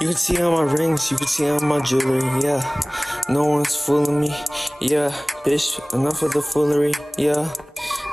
You can see on my rings, you can see on my jewelry, yeah. No one's fooling me, yeah. Bitch, enough of the foolery, yeah.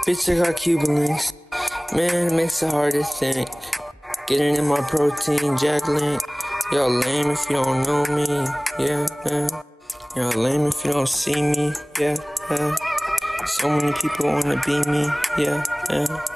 Bitch, I got Cuban links. Man, it makes it hard to think. Getting in my protein, Jack Link. Y'all lame if you don't know me, yeah, yeah. Y'all lame if you don't see me, yeah, yeah. So many people wanna be me, yeah, yeah.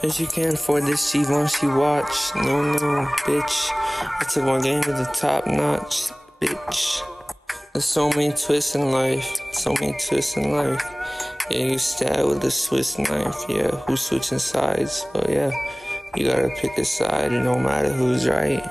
Cause you can't afford this see once you watch. No, no, bitch. I took my game to the top notch, bitch. There's so many twists in life, so many twists in life. Yeah, you stab with a Swiss knife, yeah. Who's switching sides? But yeah, you gotta pick a side, no matter who's right.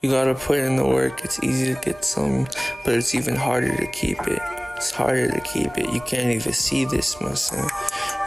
You gotta put in the work. It's easy to get some, but it's even harder to keep it. It's harder to keep it. You can't even see this, my son.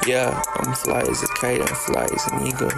Yeah, I'm fly as a kite, I'm fly as an eagle.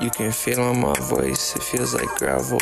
You can feel on my voice, it feels like gravel.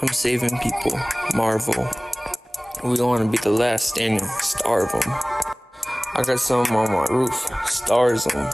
I'm saving people, marvel. We don't wanna be the last standing, starve them. I got some on my roof, stars them.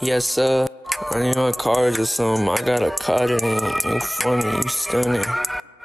Yes, sir. I need my cars or something. I got a cut in it. You funny, you stunning.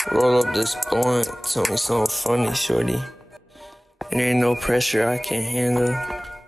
Roll up this blunt, tell me something funny, shorty. There ain't no pressure I can handle.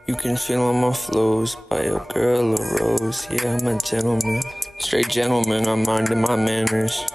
You can feel on my flows by a girl a rose. Yeah, I'm a gentleman. Straight gentleman, I'm minding my manners.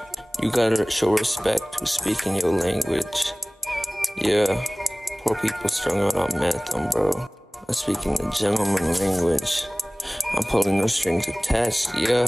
You gotta show respect who's speaking your language. Yeah, poor people strung out on meth, I'm bro. I'm speaking the gentleman language. I'm pulling no strings attached, yeah.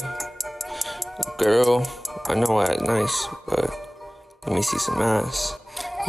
Girl, I know I act nice, but let me see some ass.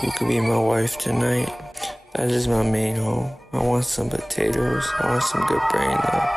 You could be my wife tonight. That is my main home. I want some potatoes. I want some good brain though.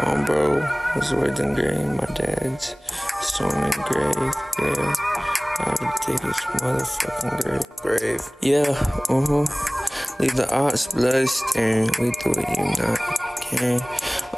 Oh, bro, those words ingrained. My dad's storming grave. Yeah, I would dig his motherfucking grave. Brave. Yeah, uh huh. Leave the odds blood staring. We do it, you not can.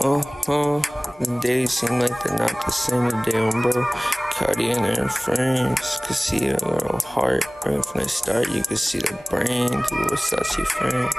Oh, huh. The days seem like they're not the same today, bro. Cardi in her frames. Could see a little heart right from the start. You could see the brain through the Versace frame.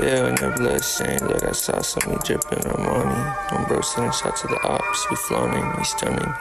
Yeah, when their blood stains, like I saw something dripping on money. I'm bro sending shots to the ops. We flaunting, we stunning.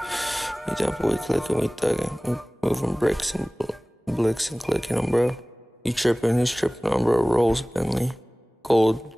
We jumping, we clicking, we thugging. We moving bricks and bl- blicks and clicking on bro. You tripping, who's tripping on bro? Rolls Bentley. Gold